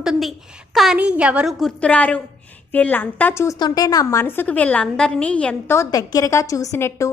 ఉంటుంది. కానీ ఎవరు గుర్తురారు? వీళ్ళంతా చూస్తుంటే నా మనసుకు వీళ్ళందరినీ ఎంతో దగ్గరగా చూసినట్టు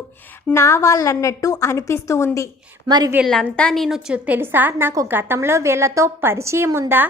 నా వాళ్ళన్నట్టు అనిపిస్తూ ఉంది. మరి వీళ్ళంతా నేను తెలుసా? నాకు గతంలో వీళ్ళతో పరిచయం ఉందా?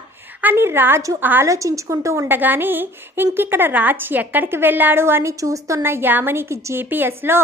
అని రాజు ఆలోచించుకుంటూ ఉండగానే ఇంకిక్కడ రాజ్ ఎక్కడికి వెళ్ళాడు అని చూస్తున్న యామనికి జీపీఎస్లో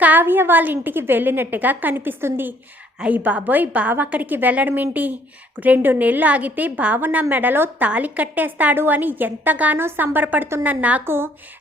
కావ్య వాళ్ళ ఇంటికి వెళ్ళినట్టుగా కనిపిస్తుంది. అయ్యి బాబోయ్ బావ అక్కడికి వెళ్ళడం ఏంటి? రెండు నెలలు ఆగితే బావ నా మెడలో తాలి కట్టేస్తాడు అని ఎంతగానో సంబరపడుతున్న నాకు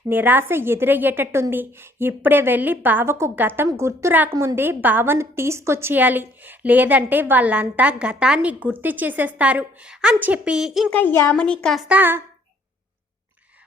నిరాశ ఎదురయ్యేటట్టుంది. ఇప్పుడే వెళ్ళి బావకు గతం గుర్తు రాకముందే బావను తీసుకొచ్చేయాలి. లేదంటే వాళ్ళంతా గతాన్ని గుర్తు చేసేస్తారు. అని చెప్పి ఇంకా యామని కాస్త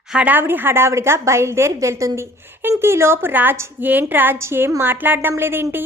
హడావిడి హడావిడిగా బయలుదేరి వెళ్తుంది. ఇంక ఈలోపు రాజ్ ఏంటి రాజ్? ఏం మాట్లాడడం లేదేంటి?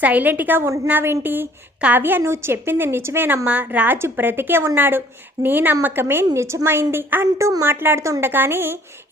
సైలెంట్గా ఉంటున్నావేంటి? కావ్య నువ్వు చెప్పింది నిజమేనమ్మా. రాజు బ్రతికే ఉన్నాడు. నీ నమ్మకమే నిజమైంది అంటూ మాట్లాడుతుండగానే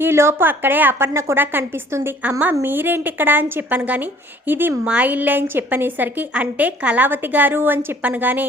ఈలోపు అక్కడే అపర్ణ కూడా కనిపిస్తుంది. అమ్మ మీరేంటి ఇక్కడ? అని చెప్పాను కానీ ఇది మా ఇల్లే అని చెప్పనేసరికి అంటే కళావతి గారు అని చెప్పాను కానీ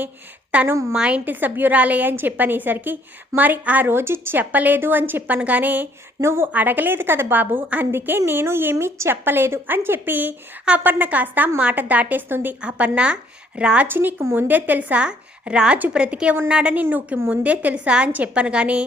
తను మా ఇంటి సభ్యురాలే అని చెప్పనేసరికి మరి ఆ రోజు చెప్పలేదు అని చెప్పనగానే నువ్వు అడగలేదు కదా బాబు అందుకే నేను ఏమీ చెప్పలేదు అని చెప్పి అపర్ణ కాస్త మాట దాటేస్తుంది. అపర్ణ రాజు నీకు ముందే తెలుసా? రాజు బ్రతికే ఉన్నాడని నీకు ముందే తెలుసా? అని చెప్పను కానీ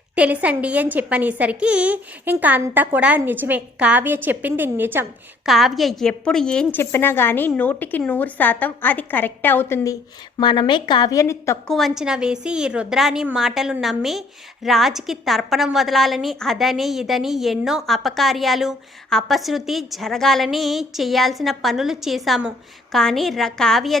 తెలుసండి అని చెప్పనేసరికి ఇంకా అంతా కూడా నిజమే. కావ్య చెప్పింది నిజం. కావ్య ఎప్పుడు ఏం చెప్పినా కానీ నూటికి నూరు శాతం అది కరెక్టే అవుతుంది. మనమే కావ్యని తక్కువ అంచనా వేసి ఈ రుద్రాని మాటలు నమ్మి రాజుకి తర్పణం వదలాలని అదని ఇదని ఎన్నో అపకార్యాలు అపశృతి జరగాలని చేయాల్సిన పనులు చేశాము. కానీ ర- కావ్య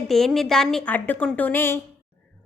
దేన్ని దాన్ని అడ్డుకుంటూనే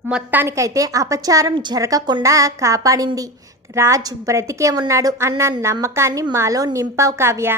మొత్తానికైతే అపచారం జరగకుండా కాపాడింది. రాజ్ బ్రతికే ఉన్నాడు అన్న నమ్మకాన్ని మాలో నింపావు కావ్య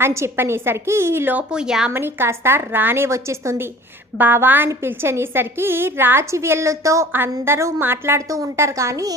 అని చెప్పనేసరికి ఈ లోపు యామని కాస్త రానే వచ్చేస్తుంది. బావా అని పిలిచనేసరికి రాజ్ వీళ్ళతో అందరూ మాట్లాడుతూ ఉంటారు కానీ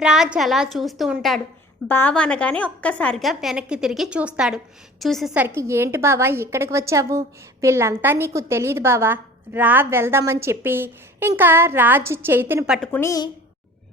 రాజ్ అలా చూస్తూ ఉంటాడు. బావ అనగానే ఒక్కసారిగా వెనక్కి తిరిగి చూస్తాడు. చూసేసరికి ఏంటి బావా ఇక్కడికి వచ్చావు? వీళ్ళంతా నీకు తెలియదు బావా. రా వెళ్దామని చెప్పి ఇంకా రాజు చేతిని పట్టుకుని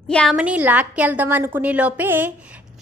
యామని లాక్కెళ్దాం అనుకునే లోపే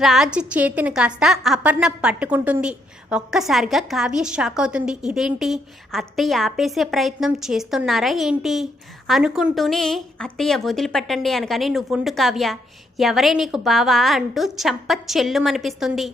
రాజు చేతిని కాస్త అపర్ణ పట్టుకుంటుంది. ఒక్కసారిగా కావ్య షాక్ అవుతుంది. ఇదేంటి? అత్తయ్య ఆపేసే ప్రయత్నం చేస్తున్నారా ఏంటి? అనుకుంటూనే అత్తయ్య వదిలిపెట్టండి అనగానే నువ్వు ఉండు కావ్య. ఎవరే నీకు బావా అంటూ చంప చెల్లుమనిపిస్తుంది.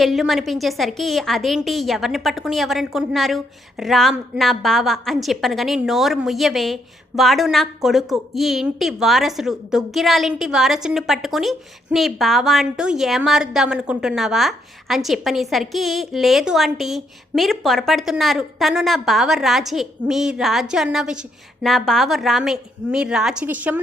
చెల్లుమనిపించేసరికి అదేంటి ఎవరిని పట్టుకుని ఎవరనుకుంటున్నారు? రామ్ నా బావ అని చెప్పాను కానీ నోరు ముయ్యవే. వాడు నా కొడుకు. ఈ ఇంటి వారసుడు. దుగ్గిరాలింటి వారసుడిని పట్టుకుని నీ బావ అంటూ ఏమారుద్దామనుకుంటున్నావా? అని చెప్పనేసరికి లేదు ఆంటీ మీరు పొరపడుతున్నారు. తను నా బావ రాజే. మీ రాజు అన్న విషయం నా బావ రామే. మీ రాజు విషయం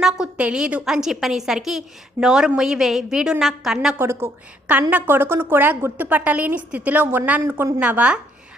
నాకు తెలియదు అని చెప్పనేసరికి నోరు ముయ్యవే. వీడు నా కన్న కొడుకు. కన్న కొడుకును కూడా గుర్తుపట్టలేని స్థితిలో ఉన్నాననుకుంటున్నావా?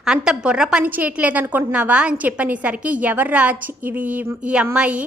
అంత బుర్ర పని చేయట్లేదనుకుంటున్నావా? అని చెప్పనేసరికి ఎవరు రాజ్? ఇవి ఈ అమ్మాయి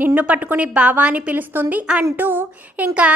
నిన్ను పట్టుకుని బావా అని పిలుస్తుంది? అంటూ ఇంకా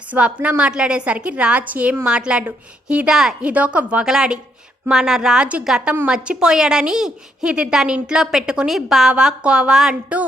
స్వప్న మాట్లాడేసరికి రాజ్ ఏం మాట్లాడు? ఇదా ఇదొక వగలాడి. మన రాజు గతం మర్చిపోయాడని ఇది దాని ఇంట్లో పెట్టుకుని బావా కోవా అంటూ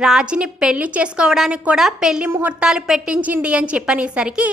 రాజుని పెళ్ళి చేసుకోవడానికి కూడా పెళ్ళి ముహూర్తాలు పెట్టించింది అని చెప్పనేసరికి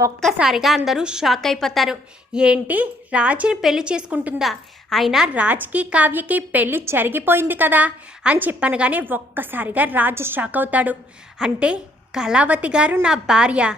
ఒక్కసారిగా అందరూ షాక్ అయిపోతారు. ఏంటి? రాజుని పెళ్ళి చేసుకుంటుందా? అయినా రాజుకి కావ్యకి పెళ్ళి జరిగిపోయింది కదా అని చెప్పాను కానీ ఒక్కసారిగా రాజు షాక్ అవుతాడు. అంటే కళావతి గారు నా భార్య.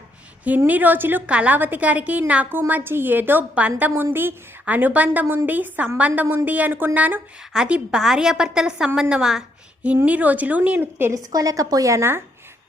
ఇన్ని రోజులు కళావతి గారికి నాకు మధ్య ఏదో బంధం ఉంది అనుబంధం ఉంది సంబంధం ఉంది అనుకున్నాను. అది భార్యాభర్తల సంబంధమా? ఇన్ని రోజులు నేను తెలుసుకోలేకపోయానా?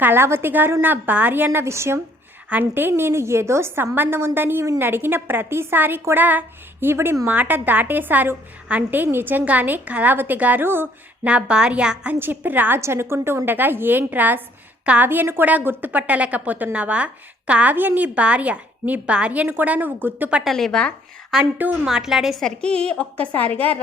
కళావతి గారు నా భార్య అన్న విషయం అంటే నేను ఏదో సంబంధం ఉందని ఈవిని అడిగిన ప్రతిసారి కూడా ఈవిడి మాట దాటేశారు. అంటే నిజంగానే కళావతి గారు నా భార్య అని చెప్పి రాజ్ అనుకుంటూ ఉండగా ఏంటి రాజ్ కావ్యను కూడా గుర్తుపట్టలేకపోతున్నావా? కావ్య నీ భార్య నీ భార్యను కూడా నువ్వు గుర్తుపట్టలేవా? అంటూ మాట్లాడేసరికి ఒక్కసారిగా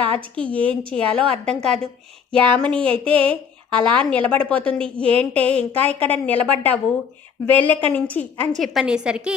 రాజుకి ఏం చేయాలో అర్థం కాదు. యామిని అయితే అలా నిలబడిపోతుంది. ఏంటే ఇంకా ఇక్కడ నిలబడ్డావు? వెళ్ళెక్క నుంచి? అని చెప్పనేసరికి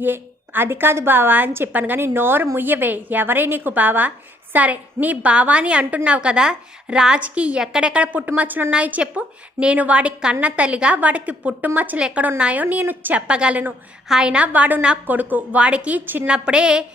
ఏ అది కాదు బావా అని చెప్పాను కానీ నోరు ముయ్యవే. ఎవరే నీకు బావా? సరే నీ బావాని అంటున్నావు కదా రాజ్కి ఎక్కడెక్కడ పుట్టుమచ్చలు ఉన్నాయో చెప్పు. నేను వాడి కన్న తల్లిగా వాడికి పుట్టుమచ్చలు ఎక్కడున్నాయో నేను చెప్పగలను. ఆయన వాడు నా కొడుకు వాడికి చిన్నప్పుడే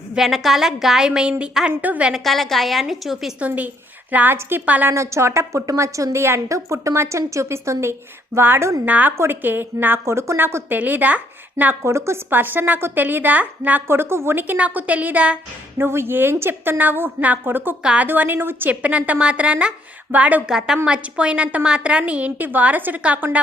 వెనకాల గాయమైంది అంటూ వెనకాల గాయాన్ని చూపిస్తుంది. రాజ్కి పలానా చోట పుట్టుమచ్చుంది అంటూ పుట్టుమచ్చను చూపిస్తుంది. వాడు నా కొడుకే నా కొడుకు నాకు తెలీదా? నా కొడుకు స్పర్శ నాకు తెలీదా? నా కొడుకు ఉనికి నాకు తెలీదా? నువ్వు ఏం చెప్తున్నావు? నా కొడుకు కాదు అని నువ్వు చెప్పినంత మాత్రాన? వాడు గతం మర్చిపోయినంత మాత్రాన్ని ఇంటి వారసుడు కాకుండా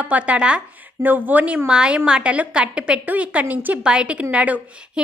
పోతాడా? నువ్వు నీ మాయ మాటలు కట్టిపెట్టు ఇక్కడి నుంచి బయటికి నడు.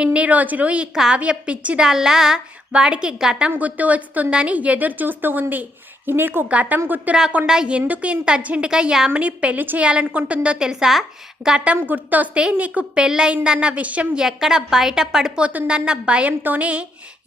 ఇన్ని రోజులు ఈ కావ్య పిచ్చిదాల్లా వాడికి గతం గుర్తు వస్తుందని ఎదురు చూస్తూ ఉంది. నీకు గతం గుర్తు రాకుండా ఎందుకు ఇంత అర్జెంటుగా యామిని పెళ్ళి చేయాలనుకుంటుందో తెలుసా? గతం గుర్తొస్తే నీకు పెళ్ళయిందన్న విషయం ఎక్కడ బయట పడిపోతుందన్న భయంతోనే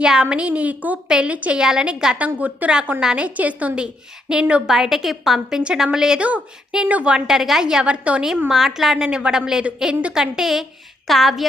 యామిని నీకు పెళ్ళి చేయాలని గతం గుర్తు రాకుండానే చేస్తుంది. నిన్ను బయటకి పంపించడం లేదు నిన్ను ఒంటరిగా ఎవరితోని మాట్లాడనివ్వడం లేదు. ఎందుకంటే కావ్య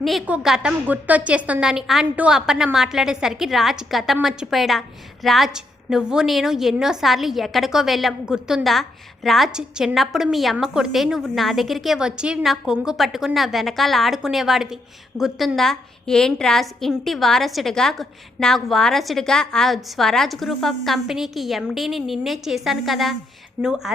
నీకు గతం గుర్తొచ్చేస్తుందని అంటూ అపర్ణ మాట్లాడేసరికి రాజ్ గతం మర్చిపోయాడా? రాజ్ నువ్వు నేను ఎన్నోసార్లు ఎక్కడికో వెళ్ళాం. గుర్తుందా? రాజ్ చిన్నప్పుడు మీ అమ్మ కొడితే నువ్వు నా దగ్గరికే వచ్చి నా కొంగు పట్టుకుని నా వెనకాల ఆడుకునేవాడివి. గుర్తుందా? ఏంటి రాజ్? ఇంటి వారసుడిగా నాకు వారసుడిగా ఆ స్వరాజ్ గ్రూప్ ఆఫ్ కంపెనీకి ఎండీని నిన్నే చేశాను కదా. నువ్వు ఆ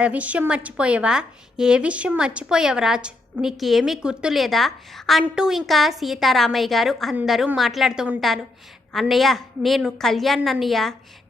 విషయం మర్చిపోయావా? ఏ విషయం మర్చిపోయావు రాజ్? నీకేమీ గుర్తులేదా? అంటూ ఇంకా సీతారామయ్య గారు అందరూ మాట్లాడుతూ ఉంటారు. అన్నయ్య నేను కళ్యాణ్ అన్నయ్య.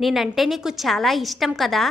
నేనంటే నీకు చాలా ఇష్టం కదా.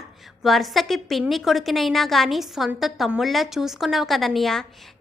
వరుసకి పిన్ని కొడుకునైనా కానీ సొంత తమ్ముళ్ళ చూసుకున్నావు కదన్నయ్య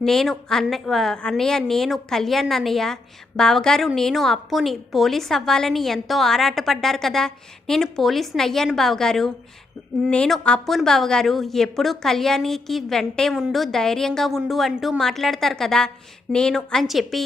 నేను అన్న అన్నయ్య నేను కళ్యాణ్ అన్నయ్య. బావగారు నేను అప్పుని పోలీస్ అవ్వాలని ఎంతో ఆరాటపడ్డారు కదా. నేను పోలీస్ని అయ్యాను బావగారు. నేను అప్పును బావగారు ఎప్పుడూ కళ్యాణికి వెంటే ఉండు ధైర్యంగా ఉండు అంటూ మాట్లాడతారు కదా నేను అని చెప్పి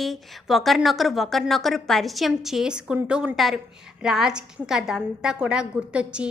ఒకరినొకరు ఒకరినొకరు పరిచయం చేసుకుంటూ ఉంటారు. రాజ్కి ఇంకా అదంతా కూడా గుర్తొచ్చి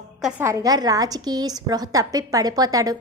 ఒక్కసారిగా రాజ్కి స్పృహ తప్పి పడిపోతాడు.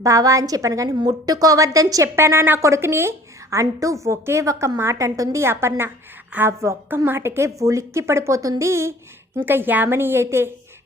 బావా అని చెప్పాను కానీ ముట్టుకోవద్దని చెప్పానా నా కొడుకుని? అంటూ ఒకే ఒక్క మాట అంటుంది అపర్ణ. ఆ ఒక్క మాటకే ఉలిక్కి పడిపోతుంది. ఇంకా యామని అయితే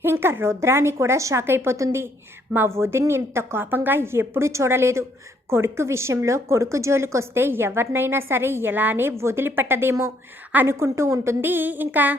ఇంకా రుద్రాని కూడా షాక్ అయిపోతుంది. మా వదిన్ని ఇంత కోపంగా ఎప్పుడూ చూడలేదు. కొడుకు విషయంలో కొడుకు జోలికొస్తే ఎవరినైనా సరే ఎలానే వదిలిపెట్టదేమో అనుకుంటూ ఉంటుంది ఇంకా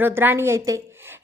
రుద్రాణి అయితే.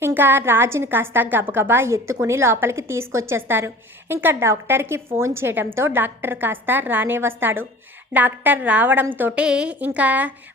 ఇంకా రాజుని కాస్త గబగబా ఎత్తుకుని లోపలికి తీసుకొచ్చేస్తారు. ఇంకా డాక్టర్కి ఫోన్ చేయడంతో డాక్టర్ కాస్త రానే వస్తాడు. డాక్టర్ రావడంతో ఇంకా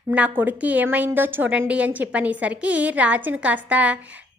నా కొడుకు ఏమైందో చూడండి అని చెప్పనేసరికి రాజుని కాస్త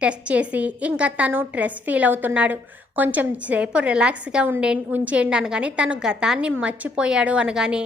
టెస్ట్ చేసి ఇంకా తను స్ట్రెస్ ఫీల్ అవుతున్నాడు. కొంచెం సేపు రిలాక్స్గా ఉండే ఉంచేయండి అనగానే తను గతాన్ని మర్చిపోయాడు అనగానే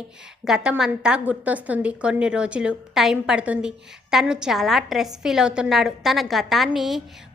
గతం అంతా గుర్తొస్తుంది. కొన్ని రోజులు టైం పడుతుంది. తను చాలా స్ట్రెస్ ఫీల్ అవుతున్నాడు. తన గతాన్ని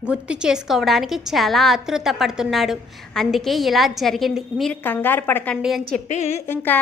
గుర్తు చేసుకోవడానికి చాలా ఆతృత పడుతున్నాడు. అందుకే ఇలా జరిగింది. మీరు కంగారు పడకండి అని చెప్పి ఇంకా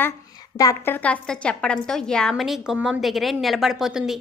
డాక్టర్ కాస్త చెప్పడంతో యామని గుమ్మం దగ్గరే నిలబడిపోతుంది.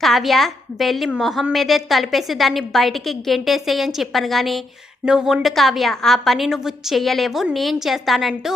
కావ్య వెళ్ళి మొహం మీదే తలిపేసి దాన్ని బయటికి గెంటేసేయని చెప్పాను కానీ నువ్వు ఉండు కావ్య ఆ పని నువ్వు చెయ్యలేవు నేను చేస్తానంటూ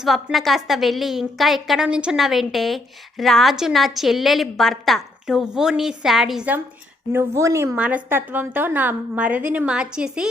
స్వప్న కాస్త వెళ్ళి ఇంకా ఎక్కడ నుంచున్నావేంటే రాజు నా చెల్లెలి భర్త నువ్వు నీ శాడిజం నువ్వు నీ మనస్తత్వంతో నా మరదిని మార్చేసి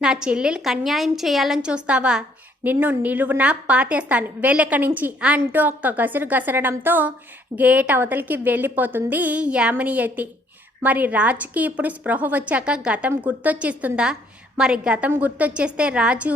నా చెల్లెలికి అన్యాయం చేయాలని చూస్తావా? నిన్ను నిలువున పాతేస్తాను. వెళ్ళెక్కడి నుంచి అంటూ ఒక్క గసురు గసరడంతో గేట్ అవతలికి వెళ్ళిపోతుంది యామిని ఎత్తి మరి రాజుకి ఇప్పుడు స్పృహ వచ్చాక గతం గుర్తొచ్చేస్తుందా? మరి గతం గుర్తొచ్చేస్తే రాజు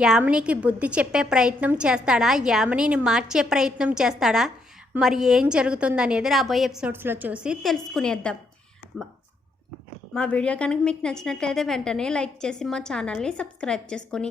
యామినికి బుద్ధి చెప్పే ప్రయత్నం చేస్తాడా? యామినిని మార్చే ప్రయత్నం చేస్తాడా? మరి ఏం జరుగుతుందనేది రాబోయే ఎపిసోడ్స్లో చూసి తెలుసుకునేద్దాం. మా వీడియో కనుక మీకు నచ్చినట్లయితే వెంటనే లైక్ చేసి మా ఛానల్ని సబ్స్క్రైబ్ చేసుకొని